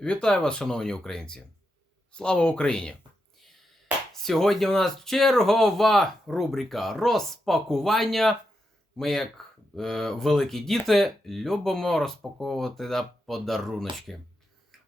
Вітаю вас, шановні українці! Слава Україні! Сьогодні у нас чергова рубрика розпакування. Ми, як е, великі діти, любимо розпаковувати да, подаруночки.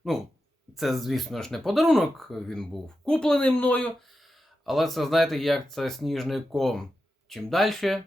Ну, це, звісно ж, не подарунок, він був куплений мною. Але це, знаєте, як це сніжний ком. Чим далі,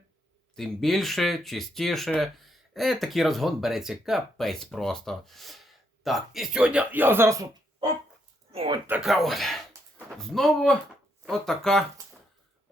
тим більше, чистіше. Е, такий розгон береться капець просто. Так, і сьогодні я зараз от, оп, от така от. Знову от така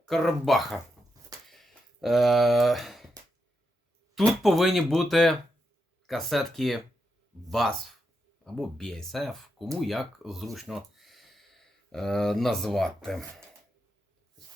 карабаха. Е, тут повинні бути касетки BASF або BSF, кому як зручно е, назвати.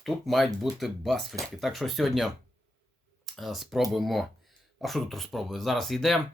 Тут мають бути басфочки. Так що сьогодні е, спробуємо. А що тут спробую? Зараз йдемо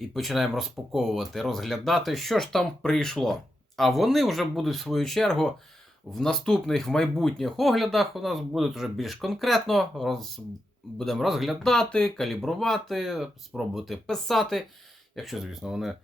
і починаємо розпаковувати, розглядати, що ж там прийшло. А вони вже будуть в свою чергу в наступних в майбутніх оглядах. У нас будуть вже більш конкретно. Роз... Будемо розглядати, калібрувати, спробувати писати. Якщо, звісно, вони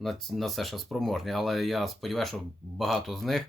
на, на це ще спроможні. Але я сподіваюся, що багато з них,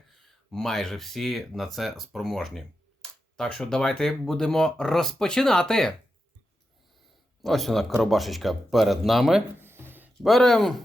майже всі на це спроможні. Так що давайте будемо розпочинати. Ось вона коробашечка перед нами. Беремо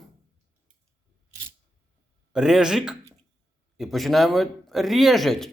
режик і починаємо режать.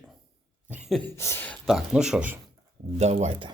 Так, ну що ж, давайте.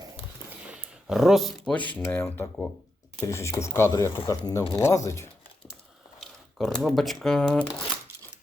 Розпочнемо таку. Трішечки в кадр, як то кажуть, не влазить. Коробочка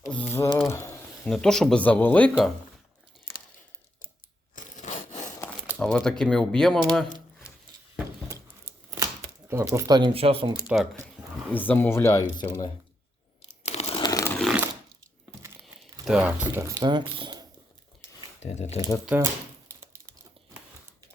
за... не то, щоб завелика, але такими об'ємами. Так, останнім часом так, замовляються вони. Так, так, так. Та-та-та-та-та.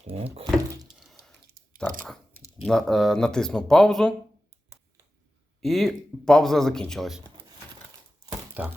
Так. Так. На, е, натисну паузу. І пауза закінчилась. Так.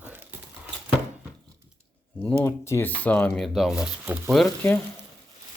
Ну, ті самі, да, у нас пупирки.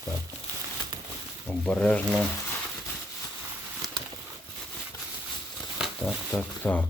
Так. Обережно. Так, так, так.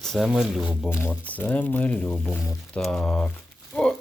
Це ми любимо, це ми любимо. Так. О!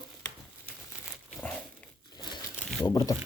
Добре так.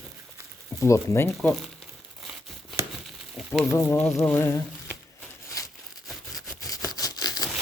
Плотненько позалазили.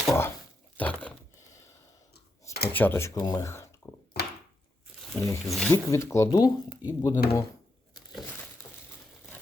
О, так. Спочатку ми їх в бік відкладу і будемо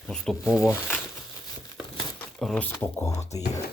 поступово розпаковувати їх.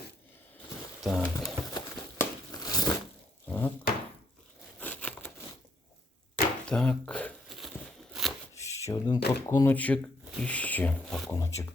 Так. Так. Так. Ще один пакуночок і ще пакуночок.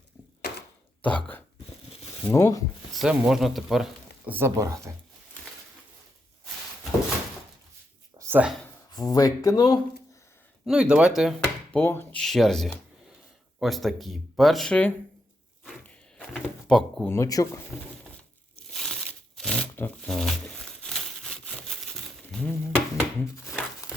Так. Ну, це можна тепер забирати. Все, викинув. Ну і давайте по черзі. Ось такий перший пакуночок. Так, так, так.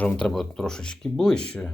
Може, вам треба трошечки ближче.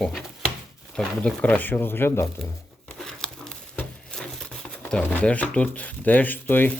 О, так буде краще розглядати. Так, де ж тут, де ж той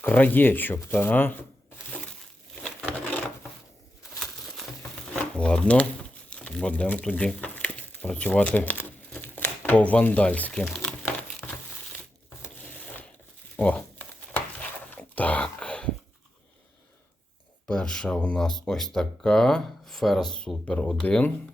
краєчок, та? Ладно, будемо тоді працювати по-вандальськи. О, так. Перша у нас ось така. Ferras Super 1.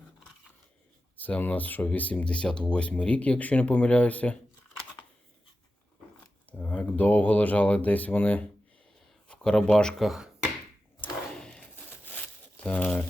Це у нас що 88 рік, якщо не помиляюся. Так, довго лежали десь вони в карабашках. Так.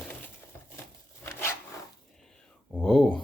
Оу.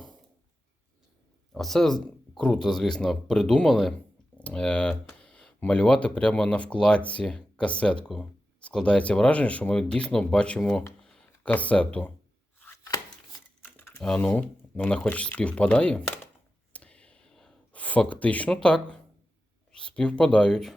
А це круто, звісно, придумали. Е, малювати прямо на вкладці касетку. Складається враження, що ми дійсно бачимо касету. А ну, вона хоч співпадає? Фактично так. Співпадають.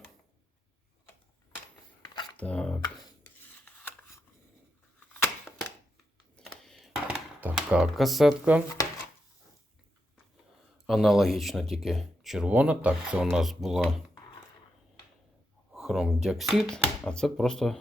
Так. Така касетка. Аналогічно тільки червона. Так, це у нас була хромдіоксид, а це просто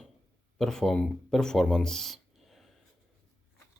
перформ... перформанс.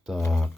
Так.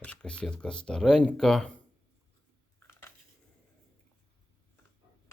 Теж касетка старенька.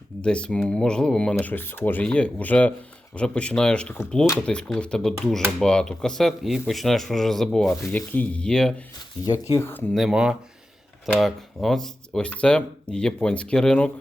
Десь, можливо, в мене щось схоже є. Вже, вже починаєш таку плутатись, коли в тебе дуже багато касет, і починаєш вже забувати, які є, яких нема. Так, ось, ось це японський ринок.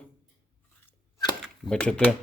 Бачите,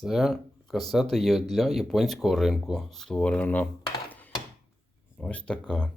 це касета є для японського ринку створена. Ось така.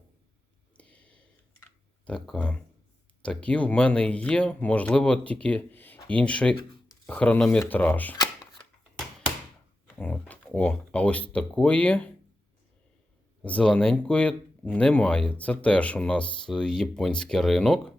Така. Такі в мене є, можливо, тільки інший хронометраж. От. О, а ось такої зелененької немає. Це теж у нас японський ринок.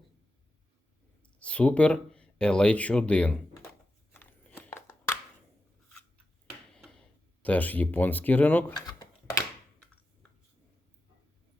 Super LH1. Теж японський ринок.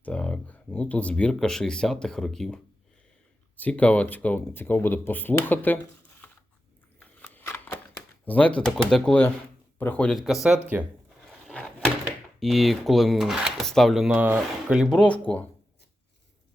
Так, ну тут збірка 60-х років. Цікаво, цікаво, цікаво буде послухати. Знаєте, тако, деколи приходять касетки, і коли ставлю на калібровку,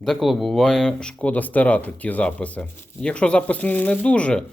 деколи буває шкода стирати ті записи. Якщо запис не дуже, е,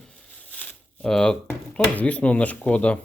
то, звісно, не шкода.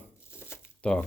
Так.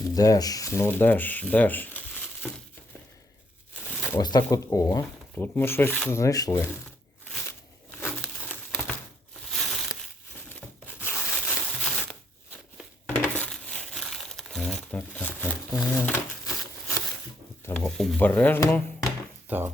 Де ж? Ну де ж? Де ж? Ось так от. О, тут ми щось знайшли. Так, так, так, так, так. Треба обережно. Так.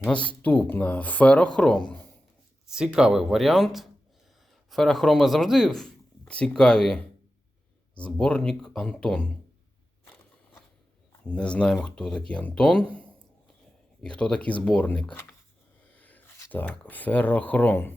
Наступна ферохром. Цікавий варіант. Ферохроми завжди цікаві. Зборник Антон. Не знаємо, хто такий Антон і хто такий зборник. Так, ферохром.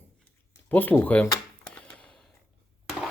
Послухаємо.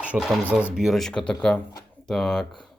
Що там за збірочка така? Так.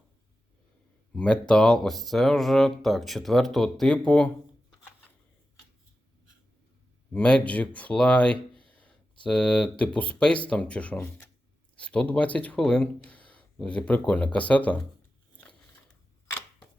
Метал. Ось це вже. Так, четвертого типу. Magic Fly. Це типу Space там чи що? 120 хвилин. Друзі, прикольна касета.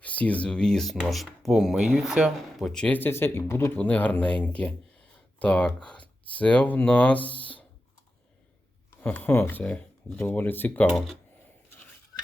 Всі, звісно ж, помиються, почистяться і будуть вони гарненькі. Так, це в нас. Ага, це доволі цікаво.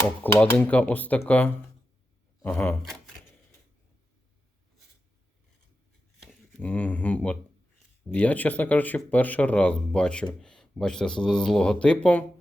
Обкладинка ось така. Ага. От. Я, чесно кажучи, перший раз бачу. Бачите, з логотипом.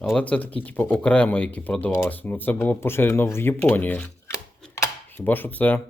Але це такі, типу, окремо, які продавалися. Ну, це було поширено в Японії. Хіба що це.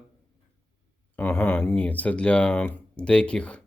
Ага, ні, це для деяких.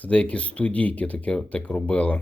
Це деякі студійки таке, так робили.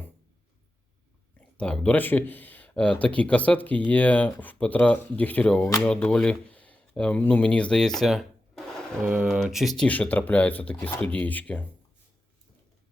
Так, до речі, е, такі касетки є в Петра Дігтярьова. У нього доволі, е, ну, мені здається, е, частіше трапляються такі студієчки.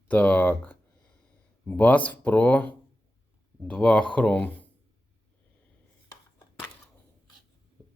Так. Бас Pro 2 Chrome.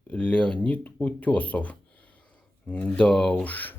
Леонід Утьосов. Да уж.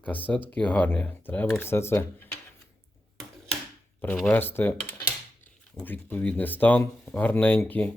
Касетки гарні. Треба все це привести у відповідний стан гарненький.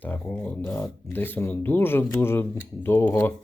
Так, о, да, десь воно дуже-дуже довго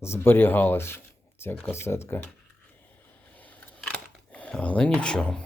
зберігалась ця касетка. Але нічого.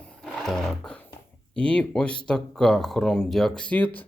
Так. І ось така хромдіоксид.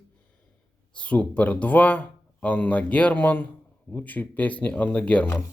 Супер 2. Анна Герман. Лучші пісні Анна Герман.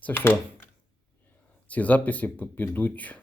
Це все. Ці записи підуть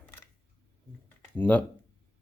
на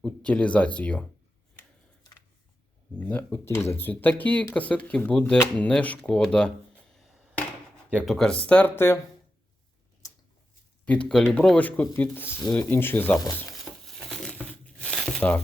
утилізацію. На утилізацію. Такі касетки буде не шкода. Як то кажуть, стерти під калібровочку, під е, інший запис. Так.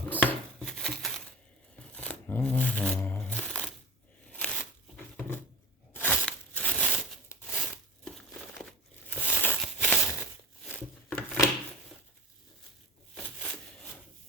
Ага.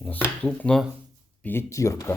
Наступна п'ятірка.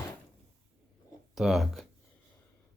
Так.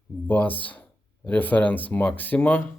Бас референс Максима.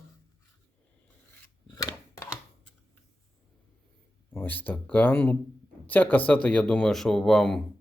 Ось така. Ну, ця касета, я думаю, що вам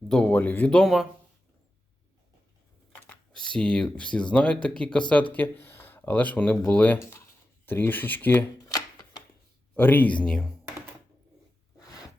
доволі відома. Всі, всі знають такі касетки, але ж вони були трішечки різні.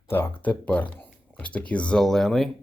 Так, тепер ось такий зелений.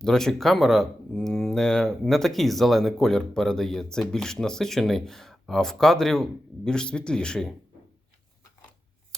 До речі, камера не, не такий зелений колір передає. Це більш насичений, а в кадрі більш світліший.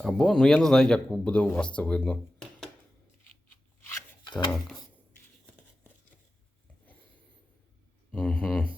Або, ну я не знаю, як буде у вас це видно. Так. Угу.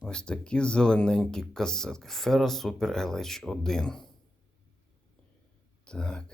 Ось такі зелененькі касетки. Fera Super LH1. Так.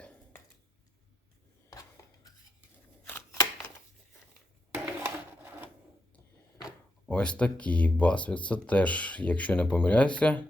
Ось такий басвік. Це теж, якщо не помиляюся,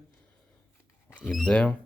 іде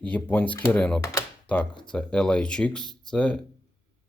японський ринок. Так, це LHX, це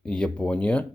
Японія.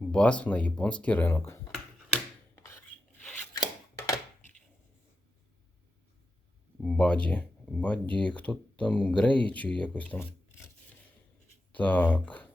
Бас на японський ринок. Баді. Баді, хто там Грей чи якось там. Так.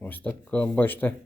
Ось така, бачите.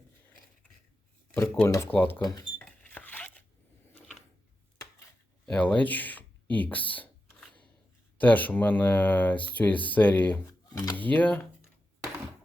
Прикольна вкладка. LHX. Теж у мене з цієї серії є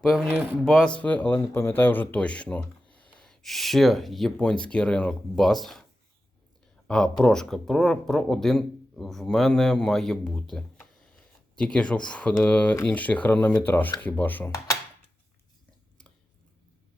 певні басви, але не пам'ятаю вже точно. Ще японський ринок басв. А, прошка. Про, про один в мене має бути. Тільки що в е, інший хронометраж хіба що.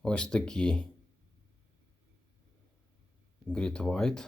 Ось такий. Grit White.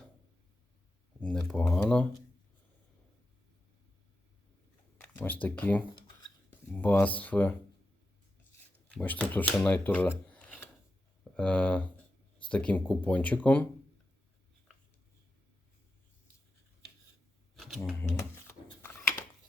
Непогано. Ось такі басфи. Бачите, тут ще навіть теж е, з таким купончиком. Угу.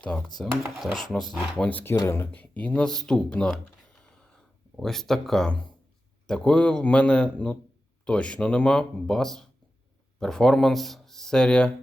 Так, це теж у нас японський ринок. І наступна. Ось така. Такої в мене ну, точно нема. Бас. Перформанс серія.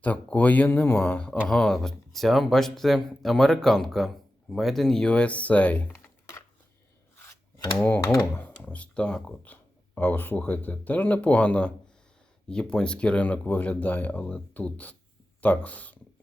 Такої нема. Ага, ця, бачите, американка. Made in USA. Ого, ось так от. А слухайте, теж непогано японський ринок виглядає, але тут так.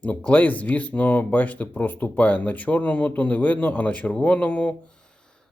Ну, клей, звісно, бачите, проступає на чорному, то не видно, а на червоному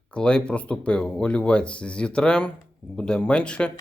клей проступив. Олівець зітрем, буде менше.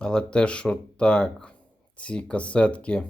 Але те, що так, ці касетки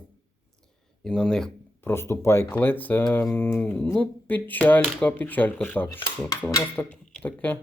і на них проступає клей, це ну, печалька, печалька. Так, що це у нас так, таке?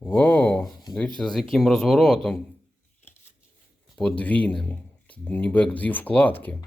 Воу, дивіться, з яким розворотом. Подвійним. Ніби як дві вкладки.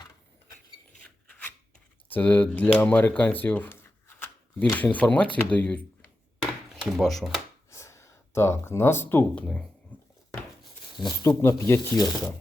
Це для американців більше інформації дають. Хіба що? Так, наступний. Наступна п'ятірка.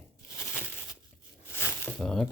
Так.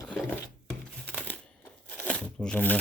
Тут вже ми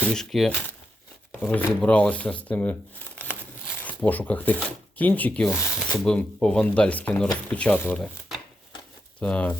трішки розібралися з тими в пошуках тих кінчиків, щоб по-вандальськи не розпечатувати. Так.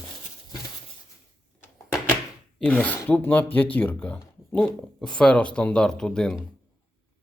І наступна п'ятірка. Ну, Феро стандарт 1.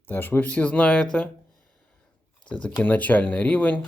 Теж ви всі знаєте. Це такий начальний рівень.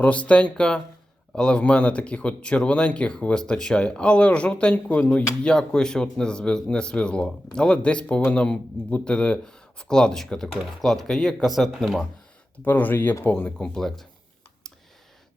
Простенька, але в мене таких от червоненьких вистачає. Але жовтенькою, ну, якось от не, не свезло. Але десь повинна бути вкладочка така. Вкладка є, касет нема. Тепер вже є повний комплект.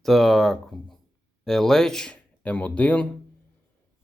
Так. LH M1.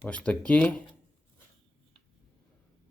Ось такий.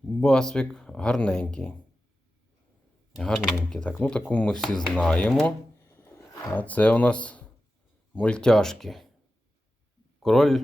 Басвік гарненький. Гарненький. Так, ну таку ми всі знаємо. А це у нас мультяшки. Король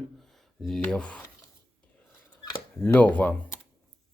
Лев. Льова.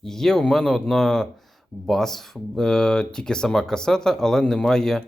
Є в мене одна бас, е, тільки сама касета, але немає,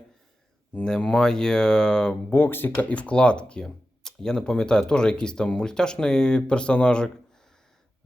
немає боксика і вкладки. Я не пам'ятаю, теж якийсь там мультяшний персонажик.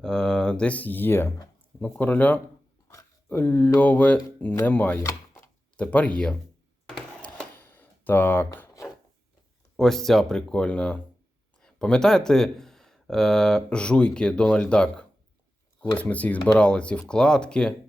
Е, десь є. Ну, короля Льови немає. Тепер є. Так. Ось ця прикольна. Пам'ятаєте е, жуйки Дональд Дак? Колись ми ці збирали ці вкладки.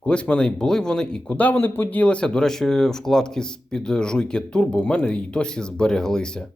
Колись в мене і були вони, і куди вони поділися. До речі, вкладки з-під жуйки Турбо в мене і досі збереглися.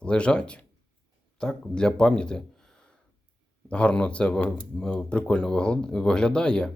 Лежать. Так, для пам'яті. Гарно це прикольно виглядає.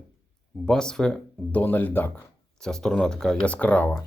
Басфи Дональд Дак. Ця сторона така яскрава.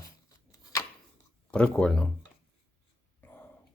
Прикольно.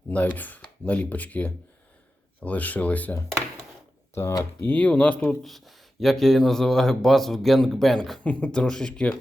Навіть наліпочки лишилися. Так, і у нас тут, як я її називаю, бас в генгбенг. Трошечки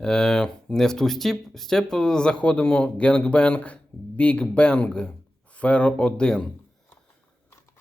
е, не в ту стіп, степ заходимо. Генгбенг, Bang, Феро 1.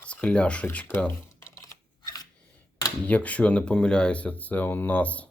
Скляшечка. Якщо не помиляюся, це у нас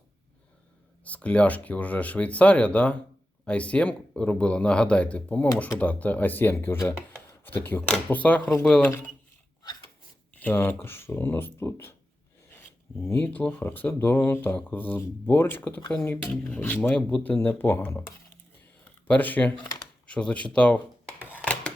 скляшки вже Швейцарія, да? ICM робила. Нагадайте, по-моєму, що так, це ICM вже в таких корпусах робили. Так, що у нас тут? Мітло, Фракседо. Так, зборочка така має бути непогана. Перші, що зачитав,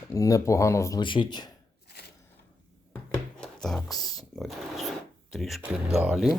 непогано звучить. Так, трішки далі.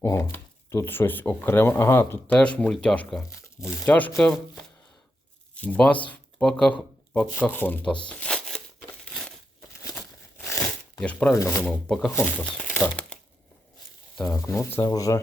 О, тут щось окремо. Ага, тут теж мультяшка. Мультяшка. Бас Паках... Пакахонтас. Я ж правильно вимов, Покахонтас. Так. Так, ну це вже.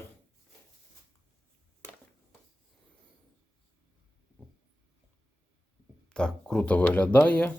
Так, круто виглядає.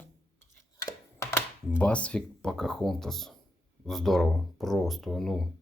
Басфік Покахонтас. Здорово. Просто, ну.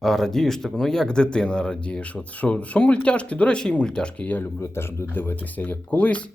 А радієш так, ну як дитина радієш. От що, що мультяшки, до речі, і мультяшки я люблю теж дивитися, як колись.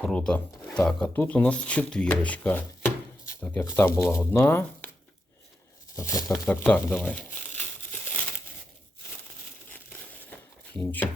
Круто. Так, а тут у нас четвірочка. Так, як та була одна. Так, так, так, так, так, давай. Кінчик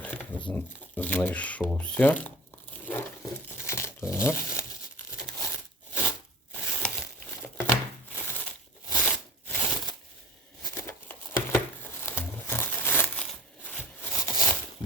знайшовся. Так.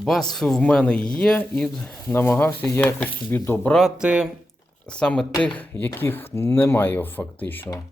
Басфи в мене є, і намагався я якось собі добрати саме тих, яких немає фактично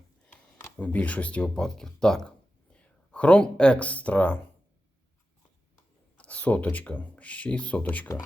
в більшості випадків. Так. Хром екстра. Соточка. Ще й соточка.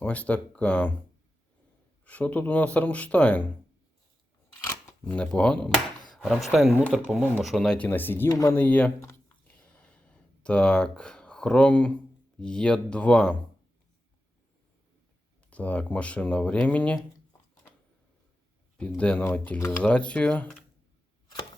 Ось така. Що тут у нас Рамштайн? Непогано. Рамштайн мутор, по-моєму, що навіть і на CD в мене є. Так, Chrome E2. Так, машина времени. Піде на утилізацію.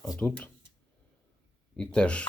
А тут і теж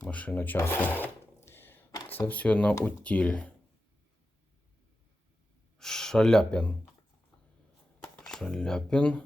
машина часу. Це все на утиль. Шаляпін. Шаляпін.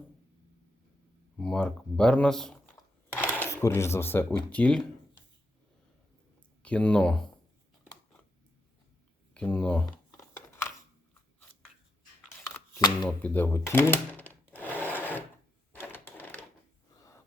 Марк Бернес. Скоріш за все, утіль. Кіно. Кіно. Кіно піде в утіль.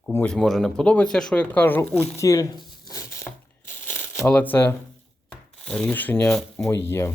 Комусь може не подобається, що я кажу утіль. Але це рішення моє.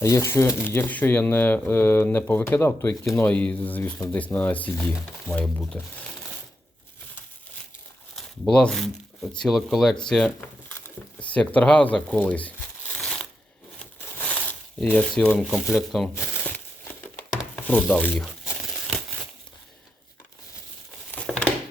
А якщо, якщо я не, е, не повикидав, то і кіно, і, звісно, десь на CD має бути. Була ціла колекція сектор газа колись. І я цілим комплектом продав їх.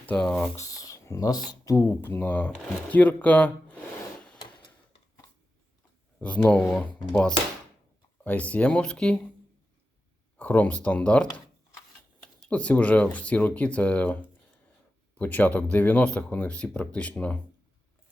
Так, наступна п'ятірка. Знову бас ICM-овський. Chrome стандарт. Ну, ці вже в ці роки, це початок 90-х, вони всі практично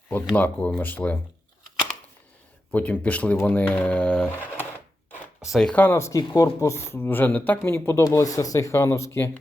однаковими йшли. Потім пішли вони е, Сайхановський корпус. Вже не так мені подобалося Сайхановські.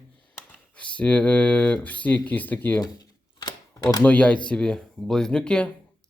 Всі, е, всі якісь такі однояйцеві близнюки.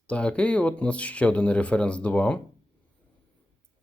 Так, і от у нас ще один референс 2.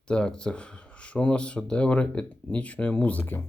Так, це що у нас шедеври етнічної музики.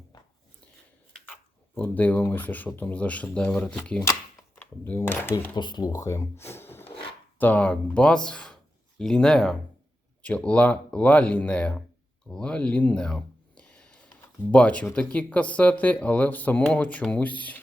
Подивимося, що там за шедеври такі. Подивимося, послухаємо. Так, Басф Лінеа. Чи Ла, Ла Лінеа. Ла Лінеа. Бачив такі касети, але в самого чомусь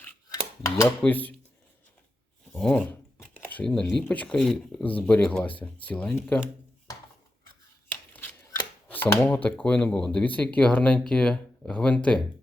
якось. О, ще й наліпочка і зберіглася. Ціленька. В самого такої не було. Дивіться, які гарненькі гвинти.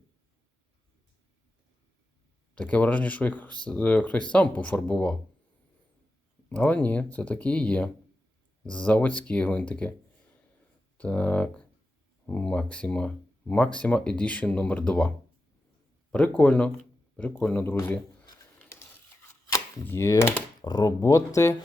Таке враження, що їх е, хтось сам пофарбував. Але ні, це такі і є. Заводські гвинтики. Так. Максима. Максима Edition номер 2. Прикольно. Прикольно, друзі. Є роботи.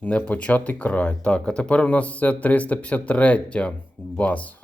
Не початий край. Так, а тепер у нас це 353 бас.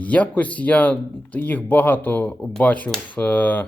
Якось я їх багато бачив е, е,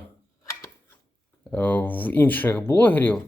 в інших блогерів,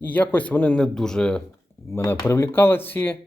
і якось вони не дуже мене привлікали ці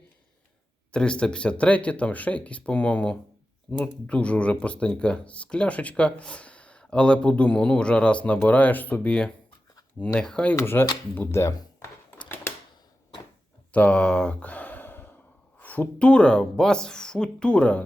353, там ще якісь, по-моєму. Ну, дуже вже простенька скляшечка. Але подумав, ну вже раз набираєш собі, нехай вже буде. Так. Футура, бас футура.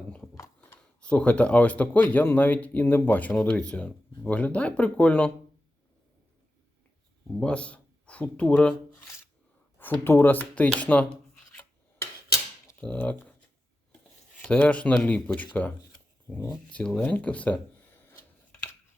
Слухайте, а ось такої я навіть і не бачу. Ну, дивіться, виглядає прикольно. Бас футура. Футурастична. Так. Теж наліпочка. Ну, ціленьке все.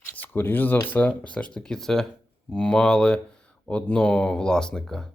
Скоріше за все, все ж таки це мали одного власника.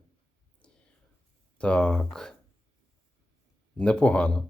Так. Непогано.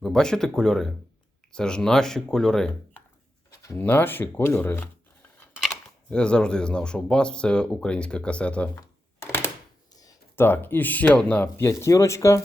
Ви бачите кольори? Це ж наші кольори. Наші кольори. Я завжди знав, що бас це українська касета. Так, і ще одна п'ятірочка.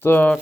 Так.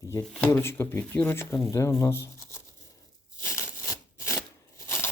П'ятірочка, п'ятірочка. Де у нас?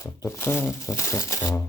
Так, так, так, так, так, так.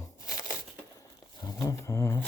Ага.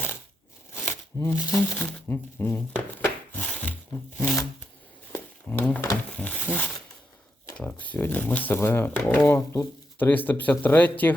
Так, сьогодні ми себе. О, тут 353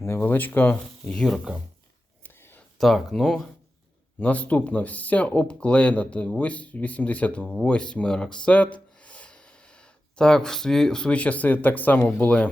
невеличка гірка. Так, ну, наступна вся обклеєна. Це вось- 88 раксет. Так, в свої, в свої часи так само були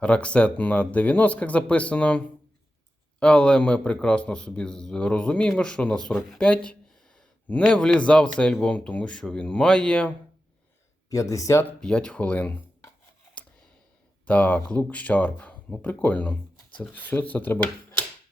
раксет на 90-ках записано. Але ми прекрасно собі розуміємо, що на 45 не влізав цей альбом, тому що він має 55 хвилин. Так, Look Sharp. Ну, прикольно. Це все це треба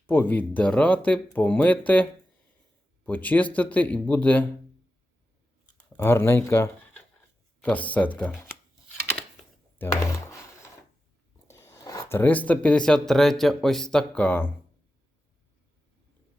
повіддирати, помити, почистити, і буде гарненька касетка. Так. 353 ось така.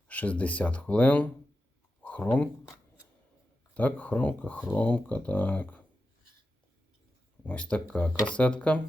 60 хвилин. Хром. Так, хромка, хромка, так. Ось така касетка.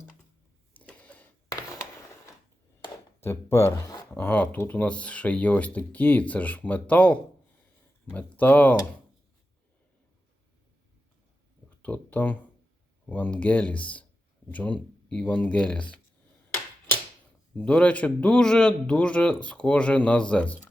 Тепер, ага, тут у нас ще є ось такі, це ж метал. Метал. Хто там? Вангеліс. Джон Івангеліс. До речі, дуже-дуже схоже на ZES.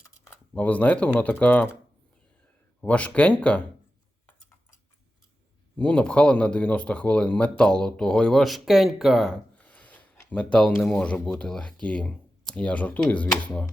А ви знаєте, вона така Важкенька. Ну, напхала на 90 хвилин металу того і важкенька. Метал не може бути легкий. Я жартую, звісно.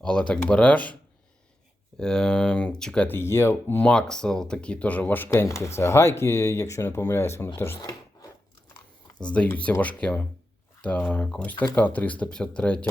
Але так береш. Е, чекайте, є Максел такі теж важкенькі. Це гайки, якщо не помиляюсь, вони теж здаються важкими. Так, ось така 353.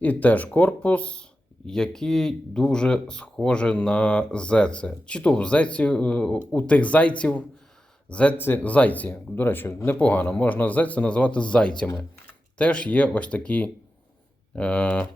І теж корпус, який дуже схожий на зеце. Чи то в зеці, е, у тих зайців. Зеці, зайці, до речі, непогано. Можна зеці називати зайцями. Теж є ось такий е,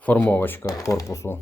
формовочка корпусу.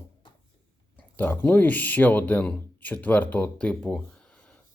Так, ну і ще один четвертого типу.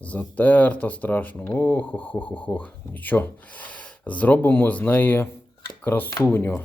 Затерта страшно. Ох, ох, ох, ох, ох. Нічого. Зробимо з неї красуню.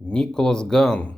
Ніколас Ган.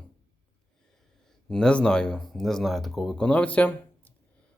Не знаю, не знаю такого виконавця.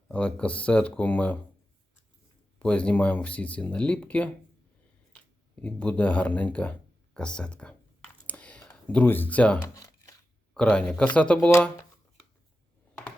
Але касетку ми познімаємо всі ці наліпки. І буде гарненька касетка. Друзі, ця крайня касета була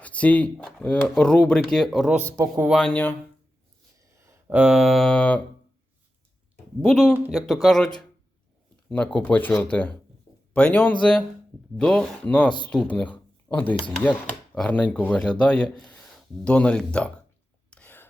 в цій е, рубриці розпакування. Е, буду, як то кажуть, накопичувати пеньонзи до наступних. О, як гарненько виглядає Дональд Дак.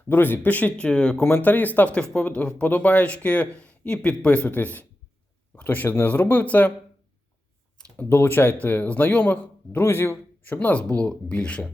Друзі, пишіть е, коментарі, ставте впод- вподобаєчки і підписуйтесь, хто ще не зробив це. Долучайте знайомих, друзів, щоб нас було більше.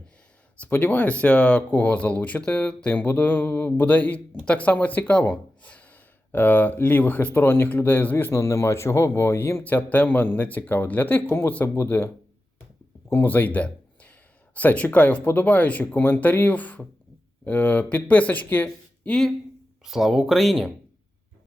Сподіваюся, кого залучите, тим буде, буде і так само цікаво. Е, лівих і сторонніх людей, звісно, нема чого, бо їм ця тема не цікава. Для тих, кому це буде, кому зайде. Все, чекаю вподобаючих, коментарів, е, підписочки і слава Україні!